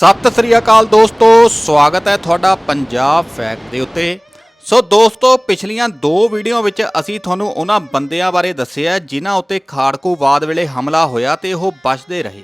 ਸਤਿ ਸ੍ਰੀ ਅਕਾਲ ਦੋਸਤੋ, ਸਵਾਗਤ ਹੈ ਤੁਹਾਡਾ ਪੰਜਾਬ ਫੈਕਟ ਦੇ ਉੱਤੇ। ਸੋ ਦੋਸਤੋ, ਪਿਛਲੀਆਂ ਦੋ ਵੀਡੀਓ ਵਿੱਚ ਅਸੀਂ ਤੁਹਾਨੂੰ ਉਹਨਾਂ ਬੰਦਿਆਂ ਬਾਰੇ ਦੱਸਿਆ, ਜਿਨ੍ਹਾਂ ਉੱਤੇ ਖਾੜਕੂਵਾਦ ਵੇਲੇ ਹਮਲਾ ਹੋਇਆ ਤੇ ਉਹ ਬਚਦੇ ਰਹੇ।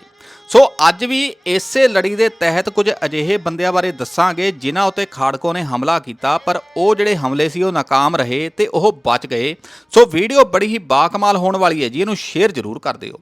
ਸੋ ਅੱਜ ਵੀ ਇਸੇ ਲੜੀ ਦੇ ਤਹਿਤ ਕੁਝ ਅਜਿਹੇ ਬੰਦਿਆਂ ਬਾਰੇ ਦੱਸਾਂਗੇ, ਜਿਨ੍ਹਾਂ ਉੱਤੇ ਖਾੜਕੋ ਨੇ ਹਮਲਾ ਕੀਤਾ, ਪਰ ਉਹ ਜਿਹੜੇ ਹਮਲੇ ਸੀ ਉਹ ਨਾਕਾਮ ਰਹੇ ਤੇ ਉਹ ਬਚ ਗਏ। ਸੋ ਵੀਡੀਓ ਬੜੀ ਹੀ ਬਾਕਮਾਲ ਹੋਣ ਵਾਲੀ ਹੈ ਜੀ, ਇਹਨੂੰ ਸ਼ੇਅਰ ਜ਼ਰੂਰ ਕਰ ਦਿਓ।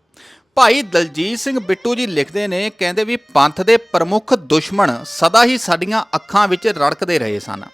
ਭਾਈ ਦਲਜੀਤ ਸਿੰਘ ਬਿੱਟੂ ਜੀ ਲਿਖਦੇ ਨੇ, ਕਹਿੰਦੇ ਵੀ ਪੰਥ ਦੇ ਪ੍ਰਮੁੱਖ ਦੁਸ਼ਮਣ ਸਦਾ ਹੀ ਸਾਡੀਆਂ ਅੱਖਾਂ ਵਿੱਚ ਰੜਕਦੇ ਰਹੇ ਸਨ।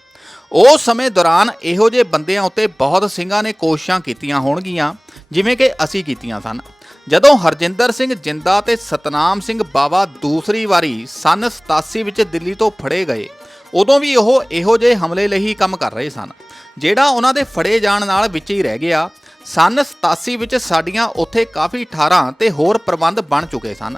ਉਸ ਸਮੇਂ ਦੌਰਾਨ ਇਹੋ ਜਿਹੇ ਬੰਦਿਆਂ ਉੱਤੇ ਬਹੁਤ ਸਿੰਘਾਂ ਨੇ ਕੋਸ਼ਿਸ਼ਾਂ ਕੀਤੀਆਂ ਹੋਣਗੀਆਂ, ਜਿਵੇਂ ਕਿ ਅਸੀਂ ਕੀਤੀਆਂ ਸਨ। ਜਦੋਂ ਹਰਜਿੰਦਰ ਸਿੰਘ ਜਿੰਦਾ ਤੇ ਸਤਨਾਮ ਸਿੰਘ ਬਾਵਾ ਦੂਸਰੀ ਵਾਰੀ ਸਨ 87 ਵਿੱਚ ਦਿੱਲੀ ਤੋਂ ਫੜੇ ਗਏ, ਉਦੋਂ ਵੀ ਉਹ ਇਹੋ ਜਿਹੇ ਹਮਲੇ ਲਈ ਹੀ ਕੰਮ ਕਰ ਰਹੇ ਸਨ, ਜਿਹੜਾ ਉਹਨਾਂ ਦੇ ਫੜੇ ਜਾਣ ਨਾਲ ਵਿੱਚ ਹੀ ਰਹਿ ਗਿਆ। ਸਨ 87 ਵਿੱਚ ਸਾਡੀਆਂ ਉੱਥੇ ਕਾਫੀ 18 ਤੇ ਹੋਰ ਪ੍ਰਬੰਧ ਬਣ ਚੁੱਕੇ ਸਨ।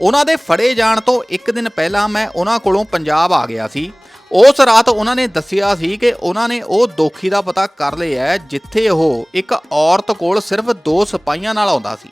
ਉਹਨਾਂ ਦੇ ਫੜੇ ਜਾਣ ਤੋਂ ਇੱਕ ਦਿਨ ਪਹਿਲਾਂ ਮੈਂ ਉਹਨਾਂ ਕੋਲੋਂ ਪੰਜਾਬ ਆ ਗਿਆ ਸੀ। ਉਸ ਰਾਤ ਉਹਨਾਂ ਨੇ ਦੱਸਿਆ ਸੀ ਕਿ ਉਹਨਾਂ ਨੇ ਉਹ ਦੋਖੀ ਦਾ ਪਤਾ ਕਰ ਲਿਆ ਜਿੱਥੇ ਉਹ ਇੱਕ ਔਰਤ ਕੋਲ ਸਿਰਫ ਦੋ ਸਿਪਾਹੀਆਂ ਨਾਲ ਆਉਂਦਾ ਸੀ।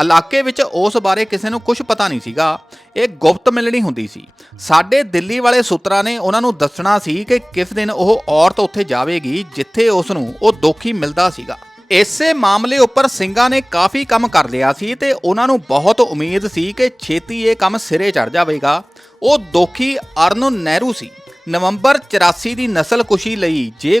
ਇਲਾਕੇ ਵਿੱਚ ਉਸ ਬਾਰੇ ਕਿਸੇ ਨੂੰ ਕੁਝ ਪਤਾ ਨਹੀਂ ਸੀਗਾ। ਇਹ ਗੁਪਤ ਮਿਲਣੀ ਹੁੰਦੀ ਸੀ। ਸਾਡੇ ਦਿੱਲੀ ਵਾਲੇ ਸੂਤਰਾਂ ਨੇ ਉਹਨਾਂ ਨੂੰ ਦੱਸਣਾ ਸੀ ਕਿ ਕਿਸ ਦਿਨ ਉਹ ਔਰਤ ਉੱਥੇ ਜਾਵੇਗੀ, ਜਿੱਥੇ ਉਸ ਨੂੰ ਉਹ ਦੋਖੀ ਮਿਲਦਾ ਸੀਗਾ। ਇਸੇ ਮਾਮਲੇ ਉੱਪਰ ਸਿੰਘਾਂ ਨੇ ਕਾਫੀ ਕੰਮ ਕਰ ਲਿਆ ਸੀ ਤੇ ਉਹਨਾਂ ਨੂੰ ਬਹੁਤ ਉਮੀਦ ਸੀ ਕਿ ਛੇਤੀ ਇਹ ਕੰਮ ਸਿਰੇ ਚੜ ਜਾਵੇਗਾ। ਉਹ ਦੋਖੀ ਅਰਨ ਨਹਿਰੂ ਸੀ। ਨਵੰਬਰ 84 ਦੀ ਨਸਲਕੁਸ਼ੀ ਲਈ ਜੇ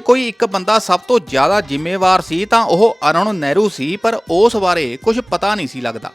ਕੋਈ ਇੱਕ ਬੰਦਾ ਸਭ ਤੋਂ ਜ਼ਿਆਦਾ ਜ਼ਿੰਮੇਵਾਰ ਸੀ ਤਾਂ ਉਹ ਅਰੁਣ ਨਹਿਰੂ ਸੀ, ਪਰ ਉਸ ਬਾਰੇ ਕੁਝ ਪਤਾ ਨਹੀਂ ਸੀ ਲੱਗਦਾ।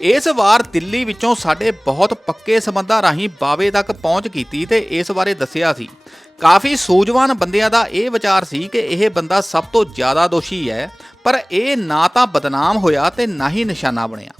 ਇਸ ਵਾਰ ਦਿੱਲੀ ਵਿੱਚੋਂ ਸਾਡੇ ਬਹੁਤ ਪੱਕੇ ਸਬੰਧਾਂ ਰਾਹੀਂ ਬਾਵੇ ਤੱਕ ਪਹੁੰਚ ਕੀਤੀ ਤੇ ਇਸ ਬਾਰੇ ਦੱਸਿਆ ਸੀ। ਕਾਫੀ ਸੂਝਵਾਨ ਬੰਦਿਆਂ ਦਾ ਇਹ ਵਿਚਾਰ ਸੀ ਕਿ ਇਹ ਬੰਦਾ ਸਭ ਤੋਂ ਜ਼ਿਆਦਾ ਦੋਸ਼ੀ ਹੈ, ਪਰ ਇਹ ਨਾ ਤਾਂ ਬਦਨਾਮ ਹੋਇਆ ਤੇ ਨਾ ਹੀ ਨਿਸ਼ਾਨਾ ਬਣਿਆ।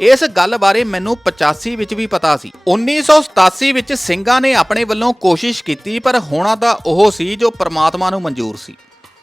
ਇਸ ਗੱਲ ਬਾਰੇ ਮੈਨੂੰ 85 ਵਿੱਚ ਵੀ ਪਤਾ ਸੀ। 1987 ਵਿੱਚ ਸਿੰਘਾਂ ਨੇ ਆਪਣੇ ਵੱਲੋਂ ਕੋਸ਼ਿਸ਼ ਕੀਤੀ, ਪਰ ਹੋਣਾ ਤਾਂ ਉਹ ਸੀ ਜੋ ਪ੍ਰਮਾਤਮਾ ਨੂੰ ਮਨਜ਼ੂਰ ਸੀ।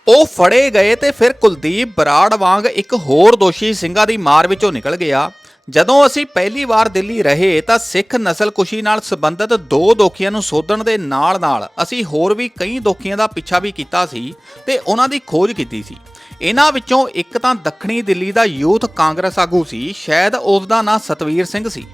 ਉਹ ਫੜੇ ਗਏ ਤੇ ਫਿਰ ਕੁਲਦੀਪ ਬਰਾੜ ਵਾਂਗ ਇੱਕ ਹੋਰ ਦੋਸ਼ੀ ਸਿੰਘਾਂ ਦੀ ਮਾਰ ਵਿੱਚੋਂ ਨਿਕਲ ਗਿਆ। ਜਦੋਂ ਅਸੀਂ ਪਹਿਲੀ ਵਾਰ ਦਿੱਲੀ ਰਹੇ ਤਾਂ ਸਿੱਖ ਨਸਲਕੁਸ਼ੀ ਨਾਲ ਸੰਬੰਧਿਤ ਦੋ ਦੋਖੀਆਂ ਨੂੰ ਸੋਧਣ ਦੇ ਨਾਲ-ਨਾਲ ਅਸੀਂ ਹੋਰ ਵੀ ਕਈ ਦੋਖੀਆਂ ਦਾ ਪਿੱਛਾ ਵੀ ਕੀਤਾ ਸੀ ਤੇ ਉਹਨਾਂ ਦੀ ਖੋਜ ਕੀਤੀ ਸੀ। ਇਹਨਾਂ ਵਿੱਚੋਂ ਇੱਕ ਤਾਂ ਦੱਖਣੀ ਦਿੱਲੀ ਦਾ ਯੂਥ ਕਾਂਗਰਸ ਆਗੂ ਸੀ, ਸ਼ਾਇਦ ਉਸ ਦਾ ਨਾਂ ਸਤਵੀਰ ਸਿੰਘ ਸੀ।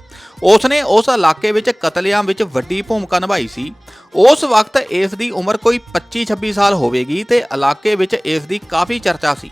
ਉਸ ਨੇ ਉਸ ਇਲਾਕੇ ਵਿੱਚ ਕਤਲੇਆਮ ਵਿੱਚ ਵੱਡੀ ਭੂਮਿਕਾ ਨਿਭਾਈ ਸੀ। ਉਸ ਵਕਤ ਇਸ ਦੀ ਉਮਰ ਕੋਈ 25-26 ਸਾਲ ਹੋਵੇਗੀ ਤੇ ਇਲਾਕੇ ਵਿੱਚ ਇਸ ਦੀ ਕਾਫੀ ਚਰਚਾ ਸੀ।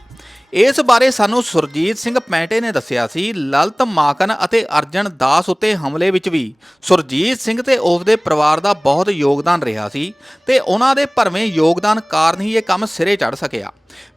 ਇਸ ਬਾਰੇ ਸਾਨੂੰ ਸੁਰਜੀਤ ਸਿੰਘ ਪੈਂਟੇ ਨੇ ਦੱਸਿਆ ਸੀ, ਲਲਤ ਮਾਕਨ ਅਤੇ ਅਰਜਨ ਦਾਸ ਉੱਤੇ ਹਮਲੇ ਵਿੱਚ ਵੀ। ਸੁਰਜੀਤ ਸਿੰਘ ਤੇ ਉਸ ਦੇ ਪਰਿਵਾਰ ਦਾ ਬਹੁਤ ਯੋਗਦਾਨ ਰਿਹਾ ਸੀ ਤੇ ਉਹਨਾਂ ਦੇ ਭਰਵੇਂ ਯੋਗਦਾਨ ਕਾਰਨ ਹੀ ਇਹ ਕੰਮ ਸਿਰੇ ਚੜ ਸਕਿਆ।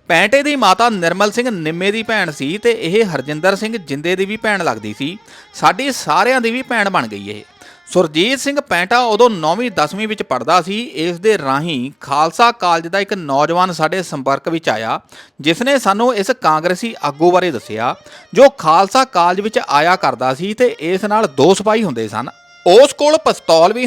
ਪੈਂਟੇ ਦੀ ਮਾਤਾ ਨਿਰਮਲ ਸਿੰਘ ਨਿੰਮੇ ਦੀ ਭੈਣ ਸੀ ਤੇ ਇਹ ਹਰਜਿੰਦਰ ਸਿੰਘ ਜਿੰਦੇ ਦੀ ਵੀ ਭੈਣ ਲੱਗਦੀ ਸੀ। ਸਾਡੀ ਸਾਰਿਆਂ ਦੀ ਵੀ ਭੈਣ ਬਣ ਗਈ ਇਹ। ਸੁਰਜੀਤ ਸਿੰਘ ਪੈਂਟਾ ਉਦੋਂ 9ਵੀਂ 10ਵੀਂ ਵਿੱਚ ਪੜ੍ਹਦਾ ਸੀ। ਇਸ ਦੇ ਰਾਹੀਂ ਖਾਲਸਾ ਕਾਲਜ ਦਾ ਇੱਕ ਨੌਜਵਾਨ ਸਾਡੇ ਸੰਪਰਕ ਵਿੱਚ ਆਇਆ ਜਿਸ ਨੇ ਸਾਨੂੰ ਇਸ ਕਾਂਗਰਸੀ ਆਗੂ ਬਾਰੇ ਦੱਸਿਆ, ਜੋ ਖਾਲਸਾ ਕਾਲਜ ਵਿੱਚ ਆਇਆ ਕਰਦਾ ਸੀ ਤੇ ਇਸ ਨਾਲ ਦੋ ਸਿਪਾਹੀ ਹੁੰਦੇ ਸਨ। ਉਸ ਕੋਲ ਪਿਸਤੌਲ ਵੀ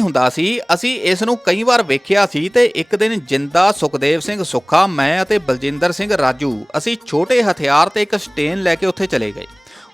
ਹੁੰਦਾ ਸੀ। ਅਸੀਂ ਇਸ ਨੂੰ ਕਈ ਵਾਰ ਵੇਖਿਆ ਸੀ ਤੇ ਇੱਕ ਦਿਨ ਜਿੰਦਾ ਸੁਖਦੇਵ ਸਿੰਘ ਸੁੱਖਾ, ਮੈਂ ਅਤੇ ਬਲਜਿੰਦਰ ਸਿੰਘ ਰਾਜੂ, ਅਸੀਂ ਛੋਟੇ ਹਥਿਆਰ ਤੇ ਇੱਕ ਸਟੇਨ ਲੈ ਕੇ ਉੱਥੇ ਚਲੇ ਗਏ।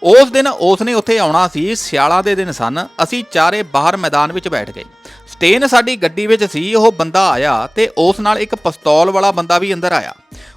ਉਸ ਦਿਨ ਉਸ ਨੇ ਉੱਥੇ ਆਉਣਾ ਸੀ, ਸਿਆਲਾਂ ਦੇ ਦਿਨ ਸਨ। ਅਸੀਂ ਚਾਰੇ ਬਾਹਰ ਮੈਦਾਨ ਵਿੱਚ ਬੈਠ ਗਏ। ਸਟੇਨ ਸਾਡੀ ਗੱਡੀ ਵਿੱਚ ਸੀ, ਉਹ ਬੰਦਾ ਆਇਆ ਤੇ ਉਸ ਨਾਲ ਇੱਕ ਪਿਸਤੌਲ ਵਾਲਾ ਬੰਦਾ ਵੀ ਅੰਦਰ ਆਇਆ।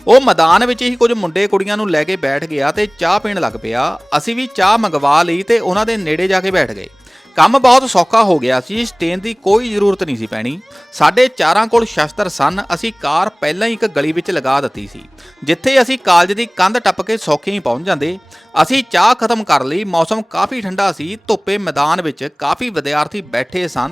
ਉਹ ਮੈਦਾਨ ਵਿੱਚ ਹੀ ਕੁਝ ਮੁੰਡੇ ਕੁੜੀਆਂ ਨੂੰ ਲੈ ਕੇ ਬੈਠ ਗਿਆ ਤੇ ਚਾਹ ਪੀਣ ਲੱਗ ਪਿਆ। ਅਸੀਂ ਵੀ ਚਾਹ ਮੰਗਵਾ ਲਈ ਤੇ ਉਹਨਾਂ ਦੇ ਨੇੜੇ ਜਾ ਕੇ ਬੈਠ ਗਏ। ਕੰਮ ਬਹੁਤ ਸੌਖਾ ਹੋ ਗਿਆ ਸੀ, ਸਟੇਨ ਦੀ ਕੋਈ ਜ਼ਰੂਰਤ ਨਹੀਂ ਸੀ ਪੈਣੀ। ਸਾਡੇ ਚਾਰਾਂ ਕੋਲ ਸ਼ਸਤਰ ਸਨ, ਅਸੀਂ ਕਾਰ ਪਹਿਲਾਂ ਹੀ ਇੱਕ ਗਲੀ ਵਿੱਚ ਲਗਾ ਦਿੱਤੀ ਸੀ। ਜਿੱਥੇ ਅਸੀਂ ਕਾਲਜ ਦੀ ਕੰਧ ਟੱਪ ਕੇ ਸੌਖੇ ਹੀ ਪਹੁੰਚ ਜਾਂਦੇ। ਅਸੀਂ ਚਾਹ ਖਤਮ ਕਰ ਲਈ, ਮੌਸਮ ਕਾਫੀ ਠੰਡਾ ਸੀ, ਧੁੱਪੇ ਮੈਦਾਨ ਵਿੱਚ ਕਾਫੀ ਵਿਦਿਆਰਥੀ ਬੈਠੇ ਸਨ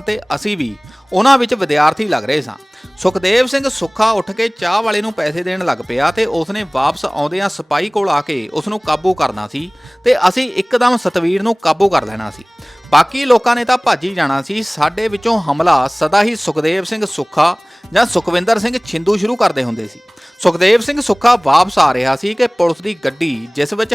ਤੇ ਅਸੀਂ ਵੀ ਉਹਨਾਂ ਵਿੱਚ ਵਿਦਿਆਰਥੀ ਲੱਗ ਰਹੇ ਸਾਂ। ਸੁਖਦੇਵ ਸਿੰਘ ਸੁੱਖਾ ਉੱਠ ਕੇ ਚਾਹ ਵਾਲੇ ਨੂੰ ਪੈਸੇ ਦੇਣ ਲੱਗ ਪਿਆ ਤੇ ਉਸਨੇ ਵਾਪਸ ਆਉਂਦਿਆਂ ਸਿਪਾਹੀ ਕੋਲ ਆ ਕੇ ਉਸ ਨੂੰ ਕਾਬੂ ਕਰਨਾ ਸੀ ਤੇ ਅਸੀਂ ਇੱਕਦਮ ਸਤਵੀਰ ਨੂੰ ਕਾਬੂ ਕਰ ਲੈਣਾ ਸੀ। ਬਾਕੀ ਲੋਕਾਂ ਨੇ ਤਾਂ ਭੱਜ ਹੀ ਜਾਣਾ ਸੀ। ਸਾਡੇ ਵਿੱਚੋਂ ਹਮਲਾ ਸਦਾ ਹੀ ਸੁਖਦੇਵ ਸਿੰਘ ਸੁੱਖਾ ਜਾਂ ਸੁਖਵਿੰਦਰ ਸਿੰਘ ਛਿੰਦੂ ਸ਼ੁਰੂ ਕਰਦੇ ਹੁੰਦੇ ਸੀ। ਸੁਖਦੇਵ ਸਿੰਘ ਸੁੱਖਾ ਵਾਪਸ ਆ ਰਿਹਾ ਸੀ ਕਿ ਪੁਲਿਸ ਦੀ ਗੱਡੀ, ਜਿਸ ਵਿੱਚ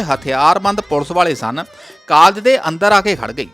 ਹਥਿਆਰਬੰਦ ਪੁਲਿਸ ਵਾਲੇ ਸਨ, ਕਾਲਜ ਦੇ ਅੰਦਰ ਆ ਕੇ ਖੜ ਗਈ।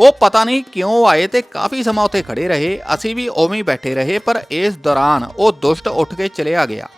ਉਹ ਪਤਾ ਨਹੀਂ ਕਿਉਂ ਆਏ ਤੇ ਕਾਫੀ ਸਮਾਂ ਉੱਥੇ ਖੜੇ ਰਹੇ। ਅਸੀਂ ਵੀ ਉਵੇਂ ਹੀ ਬੈਠੇ ਰਹੇ, ਪਰ ਇਸ ਦੌਰਾਨ ਉਹ ਦੁਸ਼ਟ ਉੱਠ ਕੇ ਚਲਿਆ ਗਿਆ।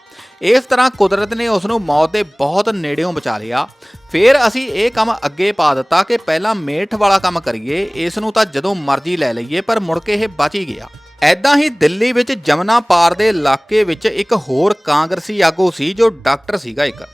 ਇਸ ਤਰ੍ਹਾਂ ਕੁਦਰਤ ਨੇ ਉਸ ਨੂੰ ਮੌਤ ਦੇ ਬਹੁਤ ਨੇੜਿਓਂ ਬਚਾ ਲਿਆ। ਫਿਰ ਅਸੀਂ ਇਹ ਕੰਮ ਅੱਗੇ ਪਾ ਦਿੱਤਾ ਕਿ ਪਹਿਲਾਂ ਮੇਠ ਵਾਲਾ ਕੰਮ ਕਰੀਏ ਇਸ ਨੂੰ ਤਾਂ ਜਦੋਂ ਮਰਜ਼ੀ ਲੈ ਲਈਏ, ਪਰ ਮੁੜ ਕੇ ਇਹ ਬਚ ਹੀ ਗਿਆ। ਐਦਾਂ ਹੀ ਦਿੱਲੀ ਵਿੱਚ ਜਮਨਾ ਪਾਰ ਦੇ ਇਲਾਕੇ ਵਿੱਚ ਇੱਕ ਹੋਰ ਕਾਂਗਰਸੀ ਆਗੂ ਸੀ ਜੋ ਡਾਕਟਰ ਸੀਗਾ ਇੱਕ।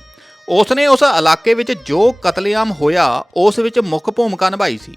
ਉਸਨੇ ਉਸ ਇਲਾਕੇ ਵਿੱਚ ਜੋ ਕਤਲੇਆਮ ਹੋਇਆ, ਉਸ ਵਿੱਚ ਮੁੱਖ ਭੂਮਿਕਾ ਨਿਭਾਈ ਸੀ।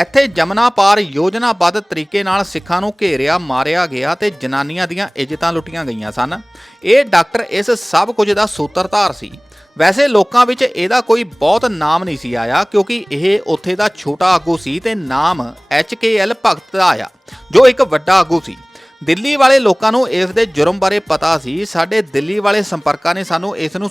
ਇੱਥੇ ਜਮਨਾ ਪਾਰ ਯੋਜਨਾਬੱਧ ਤਰੀਕੇ ਨਾਲ ਸਿੱਖਾਂ ਨੂੰ ਘੇਰਿਆ, ਮਾਰਿਆ ਗਿਆ ਤੇ ਜਨਾਨੀਆਂ ਦੀਆਂ ਇੱਜ਼ਤਾਂ ਲੁੱਟੀਆਂ ਗਈਆਂ ਸਨ। ਇਹ ਡਾਕਟਰ ਇਸ ਸਭ ਕੁਝ ਦਾ ਸੂਤਰਧਾਰ ਸੀ। ਵੈਸੇ ਲੋਕਾਂ ਵਿੱਚ ਇਹਦਾ ਕੋਈ ਬਹੁਤ ਨਾਮ ਨਹੀਂ ਸੀ ਆਇਆ, ਕਿਉਂਕਿ ਇਹ ਉੱਥੇ ਦਾ ਛੋਟਾ ਆਗੂ ਸੀ ਤੇ ਨਾਮ ਐਚਕੇਐਲ ਭਗਤ ਦਾ ਆਇਆ, ਜੋ ਇੱਕ ਵੱਡਾ ਆਗੂ ਸੀ। ਦਿੱਲੀ ਵਾਲੇ ਲੋਕਾਂ ਨੂੰ ਇਸ ਦੇ ਜੁਰਮ ਬਾਰੇ ਪਤਾ ਸੀ। ਸਾਡੇ ਦਿੱਲੀ ਵਾਲੇ ਸੰਪਰਕਾਂ ਨੇ ਸਾਨੂੰ ਇਸ ਨੂੰ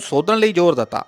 ਸੋਧਣ ਲਈ ਜ਼ੋਰ ਦਿੱਤਾ।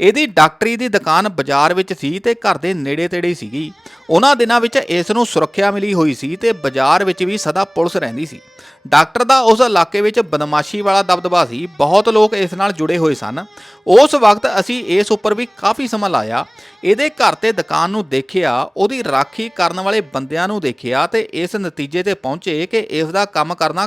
ਇਹਦੀ ਡਾਕਟਰੀ ਦੀ ਦੁਕਾਨ ਬਾਜ਼ਾਰ ਵਿੱਚ ਸੀ ਤੇ ਘਰ ਦੇ ਨੇੜੇ ਤੇੜੇ ਸੀਗੀ। ਉਹਨਾਂ ਦਿਨਾਂ ਵਿੱਚ ਇਸ ਨੂੰ ਸੁਰੱਖਿਆ ਮਿਲੀ ਹੋਈ ਸੀ ਤੇ ਬਾਜ਼ਾਰ ਵਿੱਚ ਵੀ ਸਦਾ ਪੁਲਿਸ ਰਹਿੰਦੀ ਸੀ। ਡਾਕਟਰ ਦਾ ਉਸ ਇਲਾਕੇ ਵਿੱਚ ਬਦਮਾਸ਼ੀ ਵਾਲਾ ਦਬਦਬਾ ਸੀ। ਬਹੁਤ ਲੋਕ ਇਸ ਨਾਲ ਜੁੜੇ ਹੋਏ ਸਨ। ਉਸ ਵਕਤ ਅਸੀਂ ਇਸ ਉੱਪਰ ਵੀ ਕਾਫੀ ਸਮਾਂ ਲਾਇਆ। ਇਹਦੇ ਘਰ ਤੇ ਦੁਕਾਨ ਨੂੰ ਦੇਖਿਆ, ਉਹਦੀ ਰਾਖੀ ਕਰਨ ਵਾਲੇ ਬੰਦਿਆਂ ਨੂੰ ਦੇਖਿਆ ਤੇ ਇਸ ਨਤੀਜੇ ਤੇ ਪਹੁੰਚੇ ਕਿ ਇਸ ਦਾ ਕੰਮ ਕਰਨਾ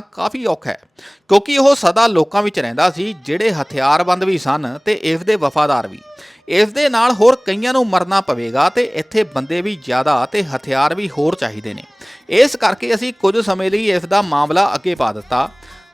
ਕਾਫੀ ਔਖਾ ਹੈ। ਕਿਉਂਕਿ ਉਹ ਸਦਾ ਲੋਕਾਂ ਵਿੱਚ ਰਹਿੰਦਾ ਸੀ, ਜਿਹੜੇ ਹਥਿਆਰਬੰਦ ਵੀ ਸਨ ਤੇ ਇਸ ਦੇ ਵਫਾਦਾਰ ਵੀ। ਇਸ ਦੇ ਨਾਲ ਹੋਰ ਕਈਆਂ ਨੂੰ ਮਰਨਾ ਪਵੇਗਾ ਤੇ ਇੱਥੇ ਬੰਦੇ ਵੀ ਜ਼ਿਆਦਾ ਤੇ ਹਥਿਆਰ ਵੀ ਹੋਰ ਚਾਹੀਦੇ ਨੇ। ਇਸ ਕਰਕੇ ਅਸੀਂ ਕੁਝ ਸਮੇਂ ਲਈ ਇਸ ਦਾ ਮਾਮਲਾ ਅੱਗੇ ਪਾ ਦਿੱਤਾ।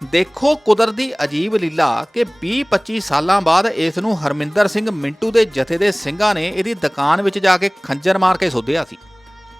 ਦੇਖੋ ਕੁਦਰਤ ਦੀ ਅਜੀਬ ਲੀਲਾ ਕਿ 20-25 ਸਾਲਾਂ ਬਾਅਦ ਇਸ ਨੂੰ ਹਰਮਿੰਦਰ ਸਿੰਘ ਮਿੰਟੂ ਦੇ ਜਥੇ ਦੇ ਸਿੰਘਾਂ ਨੇ ਇਹਦੀ ਦੁਕਾਨ ਵਿੱਚ ਜਾ ਕੇ ਖੰਜਰ ਮਾਰ ਕੇ ਸੋਧਿਆ ਸੀ।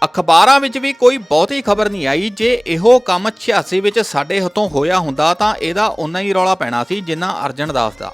ਅਖਬਾਰਾਂ ਵਿੱਚ ਵੀ ਕੋਈ ਬਹੁਤੀ ਖਬਰ ਨਹੀਂ ਆਈ। ਜੇ ਇਹੋ ਕੰਮ 86 ਵਿੱਚ ਸਾਡੇ ਹੱਥੋਂ ਹੋਇਆ ਹੁੰਦਾ ਤਾਂ ਇਹਦਾ ਉਨਾ ਹੀ ਰੌਲਾ ਪੈਣਾ ਸੀ, ਜਿੰਨਾ ਅਰਜਨ ਦਾਸ ਦਾ।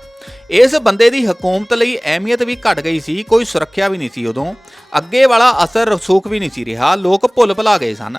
ਇਸ ਬੰਦੇ ਦੀ ਹਕੂਮਤ ਲਈ ਅਹਿਮੀਅਤ ਵੀ ਘਟ ਗਈ ਸੀ, ਕੋਈ ਸੁਰੱਖਿਆ ਵੀ ਨਹੀਂ ਸੀ ਉਦੋਂ। ਅੱਗੇ ਵਾਲਾ ਅਸਰ ਰਸੂਖ ਵੀ ਨਹੀਂ ਸੀ ਰਿਹਾ, ਲੋਕ ਭੁੱਲ ਭੁਲਾ ਗਏ ਸਨ।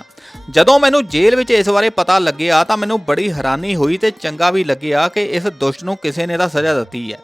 ਜਦੋਂ ਮੈਨੂੰ ਜੇਲ੍ਹ ਵਿੱਚ ਇਸ ਬਾਰੇ ਪਤਾ ਲੱਗਿਆ ਤਾਂ ਮੈਨੂੰ ਬੜੀ ਹੈਰਾਨੀ ਹੋਈ ਤੇ ਚੰਗਾ ਵੀ ਲੱਗਿਆ ਕਿ ਇਸ ਦੁਸ਼ਟ ਨੂੰ ਕਿਸੇ ਨੇ ਤਾਂ ਸਜ਼ਾ ਦਿੱਤੀ ਹੈ।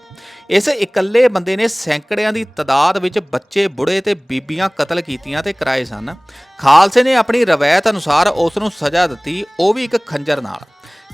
ਇਸ ਇਕੱਲੇ ਬੰਦੇ ਨੇ ਸੈਂਕੜਿਆਂ ਦੀ ਤਦਾਦ ਵਿੱਚ ਬੱਚੇ ਬੁੜੇ ਤੇ ਬੀਬੀਆਂ ਕਤਲ ਕੀਤੀਆਂ ਤੇ ਕਰਾਏ ਸਨ। ਖਾਲਸੇ ਨੇ ਆਪਣੀ ਰਵਾਇਤ ਅਨੁਸਾਰ ਉਸ ਨੂੰ ਸਜ਼ਾ ਦਿੱਤੀ, ਉਹ ਵੀ ਇੱਕ ਖੰਜਰ ਨਾਲ।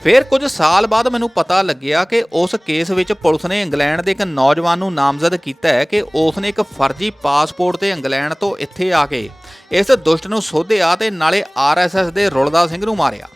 ਫਿਰ ਕੁਝ ਸਾਲ ਬਾਅਦ ਮੈਨੂੰ ਪਤਾ ਲੱਗਿਆ ਕਿ ਉਸ ਕੇਸ ਵਿੱਚ ਪੁਲਿਸ ਨੇ ਇੰਗਲੈਂਡ ਦੇ ਇੱਕ ਨੌਜਵਾਨ ਨੂੰ ਨਾਮਜ਼ਦ ਕੀਤਾ ਹੈ ਕਿ ਉਸ ਨੇ ਇੱਕ ਫਰਜ਼ੀ ਪਾਸਪੋਰਟ ਤੇ ਇੰਗਲੈਂਡ ਤੋਂ ਇੱਥੇ ਆ ਕੇ ਇਸ ਦੁਸ਼ਟ ਨੂੰ ਸੋਧਿਆ ਤੇ ਨਾਲੇ ਆਰਐਸਐਸ ਦੇ ਰੁਲਦਾ ਸਿੰਘ ਨੂੰ ਮਾਰਿਆ।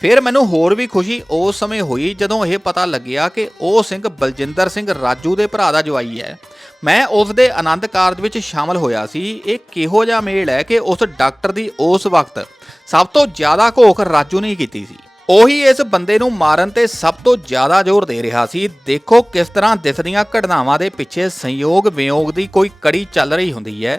ਫਿਰ ਮੈਨੂੰ ਹੋਰ ਵੀ ਖੁਸ਼ੀ ਉਸ ਸਮੇਂ ਹੋਈ ਜਦੋਂ ਇਹ ਪਤਾ ਲੱਗਿਆ ਕਿ ਉਹ ਸਿੰਘ ਬਲਜਿੰਦਰ ਸਿੰਘ ਰਾਜੂ ਦੇ ਭਰਾ ਦਾ ਜਵਾਈ ਹੈ। ਮੈਂ ਉਸ ਦੇ ਆਨੰਦ ਕਾਰਜ ਵਿੱਚ ਸ਼ਾਮਲ ਹੋਇਆ ਸੀ। ਇਹ ਕਿਹੋ ਜਿਹਾ ਮੇਲ ਹੈ ਕਿ ਉਸ ਡਾਕਟਰ ਦੀ ਉਸ ਵਕਤ ਸਭ ਤੋਂ ਜ਼ਿਆਦਾ ਘੋਖ ਰਾਜੂ ਨੇ ਹੀ ਕੀਤੀ ਸੀ। ਉਹੀ ਇਸ ਬੰਦੇ ਨੂੰ ਮਾਰਨ ਤੇ ਸਭ ਤੋਂ ਜ਼ਿਆਦਾ ਜ਼ੋਰ ਦੇ ਰਿਹਾ ਸੀ। ਦੇਖੋ ਕਿਸ ਤਰ੍ਹਾਂ ਦਿਸਦੀਆਂ ਘਟਨਾਵਾਂ ਦੇ ਪਿੱਛੇ ਸੰਯੋਗ ਵਿਯੋਗ ਦੀ ਕੋਈ ਕੜੀ ਚੱਲ ਰਹੀ ਹੁੰਦੀ ਹੈ।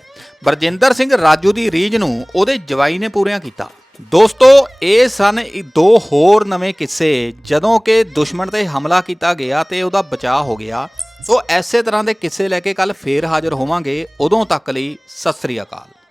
ਬਰਜਿੰਦਰ ਸਿੰਘ ਰਾਜੂ ਦੀ ਰੀਝ ਨੂੰ ਉਹਦੇ ਜਵਾਈ ਨੇ ਪੂਰਿਆਂ ਕੀਤਾ। ਦੋਸਤੋ, ਇਹ ਸਨ ਦੋ ਹੋਰ ਨਵੇਂ ਕਿੱਸੇ। ਜਦੋਂ ਕਿ ਦੁਸ਼ਮਣ ਤੇ ਹਮਲਾ ਕੀਤਾ ਗਿਆ ਤੇ ਉਹਦਾ ਬਚਾਅ ਹੋ ਗਿਆ। ਸੋ ਐਸੇ ਤਰ੍ਹਾਂ ਦੇ ਕਿੱਸੇ ਲੈ ਕੇ ਕੱਲ ਫੇਰ ਹਾਜ਼ਰ ਹੋਵਾਂਗੇ। ਉਦੋਂ ਤੱਕ ਲਈ ਸਤਿ ਸ੍ਰੀ ਅਕਾਲ।